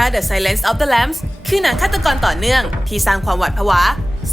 ถ้า The Silence of the Lambs คือหนังฆาตกรต่อเนื่อง ที่สร้างความหวาดผวา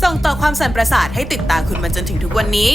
ส่งต่อความสั่นประสาทให้ติดตาคุณมาจนถึงทุกวันนี้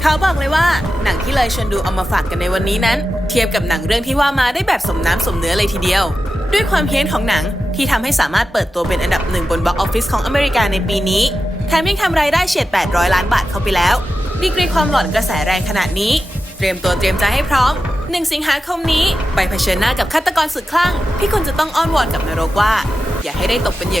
เขาบอกเลยว่า หนังที่เลยชวนดูเอามาฝากกันในวันนี้นั้น เทียบกับหนังเรื่องที่ว่ามาได้แบบสมน้ำสมเนื้อเลยทีเดียว ด้วยความเพี้ยนของหนังที่ทำให้สามารถเปิดตัวเป็นอันดับหนึ่งบนบ็อกออฟฟิศของอเมริกาในปีนี้แถมยังทำรายได้เฉียด 800 ล้านบาทเข้าไปแล้ว ดีกรีความหลอนกระแสแรงขนาดนี้ เตรียมตัวเตรียมใจให้พร้อม 1สิงหาคมนี้ ไปเผชิญหน้ากับฆาตกรสุดคลั่ง ที่คุณจะต้องอ้อนวอนกับนรกว่า อย่าให้ได้ตกเป็นเหยื่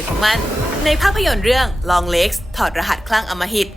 อของมัน ในภาพยนตร์เรื่อง Long Legs ถอดรหัสคลั่งอมหิต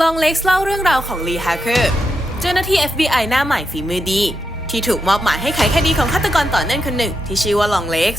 ลองเล็กเล่าเรื่องราวของลีฮาร์เคอร์เจ้าหน้าที่ FBI หน้าใหม่ฝีมือดี ที่ถูกมอบหมายให้ไขคดีของฆาตกรต่อเนื่องคนหนึ่ง ที่ชื่อว่าลองเล็ก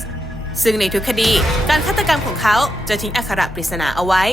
ซึ่งในทุกคดีการฆาตกรรมของเขาจะทิ้งอักขระปริศนาเอาไว้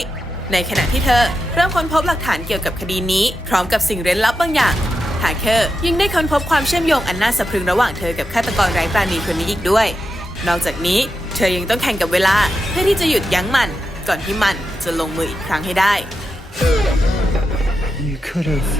ในขณะที่เธอเริ่มค้นพบหลักฐานเกี่ยวกับคดีนี้ พร้อมกับสิ่งเร้นลับบางอย่างฮาเคอร์ยังได้ค้นพบความเชื่อมโยงอันน่าสะพรึงระหว่างเธอกับฆาตกรไร้ปราณีคนนี้อีกด้วย นอกจากนี้เธอยังต้องแข่งกับเวลาเพื่อที่จะหยุดยั้งมัน ก่อนที่มันจะลงมืออีกครั้งให้ได้ You could have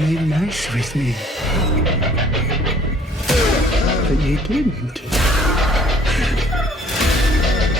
made nice with me. But you didn't.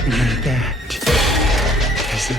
And that นี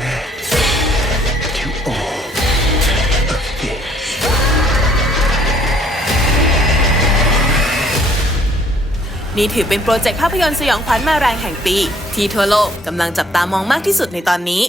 ่ถือเป็นโปรเจกต์ภาพยนตร์สยองขวัญมาแรงแห่งปี ที่ทั่วโลกกำลังจับตามองมากที่สุดในตอนนี้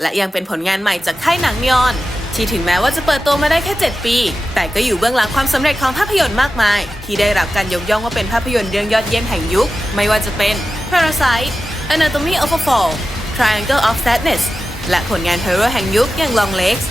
และยังเป็นผลงานใหม่จากค่ายหนังนิออน ที่ถึงแม้ว่าจะเปิดตัวมาได้แค่ 7 ปี แต่ก็อยู่เบื้องหลังความสำเร็จของภาพยนตร์มากมาย ที่ได้รับการยกย่องว่าเป็นภาพยนตร์เรื่องยอดเยี่ยมแห่งยุค ไม่ว่าจะเป็น Parasite Anatomy of a Fall Triangle of Sadness และผลงาน horror แห่งยุคอย่าง Long Legs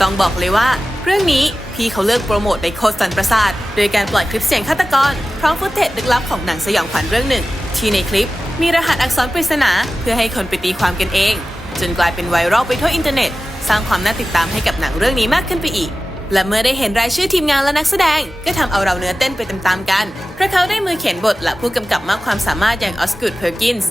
ต้องบอกเลยว่า เรื่องนี้พี่เขาเลือกโปรโมทในโคสันประสาท โดยการปล่อยคลิปเสียงฆาตกร พร้อมฟุตเทจลึกลับของหนังสยองขวัญเรื่องหนึ่ง ที่ในคลิปมีรหัสอักษรปริศนาเพื่อให้คนไปตีความกันเอง จนกลายเป็นไวรัลไปทั่วอินเทอร์เน็ต สร้างความน่าติดตามให้กับหนังเรื่องนี้มากขึ้นไปอีก และเมื่อได้เห็นรายชื่อทีมงานและนักแสดง ก็ทำเอาเราเนื้อเต้นไปตามๆกัน เพราะเขาได้มือเขียนบทและผู้กำกับมากความสามารถอย่างออสกูดเพอร์กินส์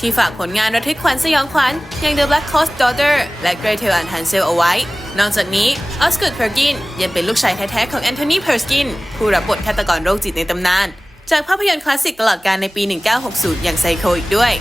ที่ฝากผลงานระทึกขวัญสยองขวัญอย่าง The Black Coast Daughter และ Gretel and Hansel เอาไว้ นอกจากนี้ออสกูดเพอร์กินยังเป็นลูกชายแท้ๆของแอนโทนีเพอร์สกินผู้รับบทฆาตกรโรคจิตในตำนาน จากภาพยนตร์คลาสสิกตลอดกาลในปี 1960 อย่างไซโคอีกด้วย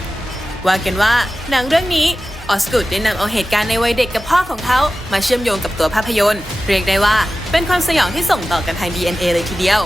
ว่ากันว่าหนังเรื่องนี้ ออสกูดได้นำเอาเหตุการณ์ในวัยเด็กกับพ่อของเขามาเชื่อมโยงกับตัวภาพยนตร์ เรียกได้ว่าเป็นความสยองที่ส่งต่อกันทาง DNA เลยทีเดียว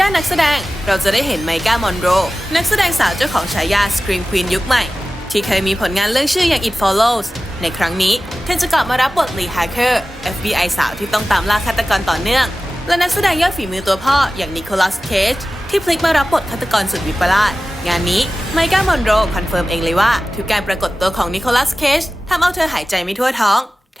ด้านนักแสดงเราจะได้เห็นไมก้ามอนโร นักแสดงสาวเจ้าของฉายา Scream Queen ยุคใหม่ ที่เคยมีผลงานเรื่องชื่ออย่าง It Follows ในครั้งนี้เธอจะกลับมารับบทลีฮาร์เคอร์ FBI สาวที่ต้องตามล่าฆาตกรต่อเนื่อง และนักแสดงยอดฝีมือตัวพ่ออย่างนิโคลัสเคจที่พลิกมารับบทฆาตกรสุดวิปลาส งานนี้ไมก้ามอนโรคอนเฟิร์มเองเลยว่าทุกการปรากฏตัวของนิโคลัสเคจทำเอาเธอหายใจไม่ทั่วท้อง แถ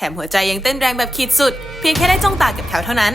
มหัวใจยังเต้นแรงแบบขีดสุด เพียงแค่ได้จ้องตากับเขาเท่านั้น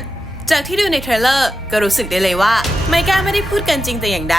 จากที่ดูในเทรลเลอร์ก็รู้สึกได้เลยว่าไมก้าไม่ได้พูดกันจริงแต่อย่างใด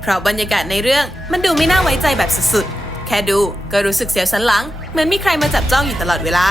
เพราะบรรยากาศในเรื่องมันดูไม่น่าไว้ใจแบบสุดๆแค่ดูก็รู้สึกเสียวสันหลังเหมือนมีใครมาจับจ้องอยู่ตลอดเวลา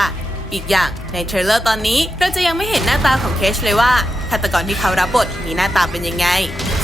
อีกอย่างในเทรลเลอร์ตอนนี้เราจะยังไม่เห็นหน้าตาของเคชเลยว่าฆาตกรที่เขารับบทมีหน้าตาเป็นยังไง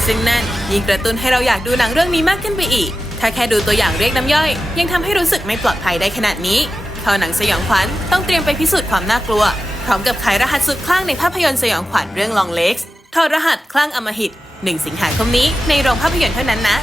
ซึ่งนั่นยิ่งกระตุ้นให้เราอยากดูหนังเรื่องนี้มากขึ้นไปอีก ถ้าแค่ดูตัวอย่างเรียกน้ำย่อย ยังทำให้รู้สึกไม่ปลอดภัยได้ขนาดนี้คอหนังสยองขวัญต้องเตรียมไปพิสูจน์ความน่ากลัว พร้อมกับไขรหัสสุดคลั่งในภาพยนตร์สยองขวัญเรื่อง Long Legs ถอดรหัสคลั่งอมหิต 1 สิงหาคมนี้ในโรงภาพยนตร์เท่านั้นนะ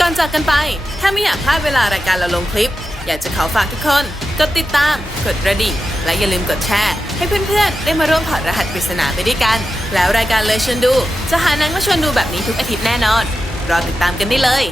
ก่อนจากกันไป ถ้าไม่อยากพลาดเวลารายการเราลงคลิป อยากจะขอฝากทุกคนกดติดตาม กดกระดิ่ง และอย่าลืมกดแชร์ ให้เพื่อนๆ ได้มาร่วมถอดรหัสปริศนาไปด้วยกัน แล้วรายการเลยชวนดู จะหานังมาชวนดูแบบนี้ทุกอาทิตย์แน่นอน รอติดตามกันได้เลย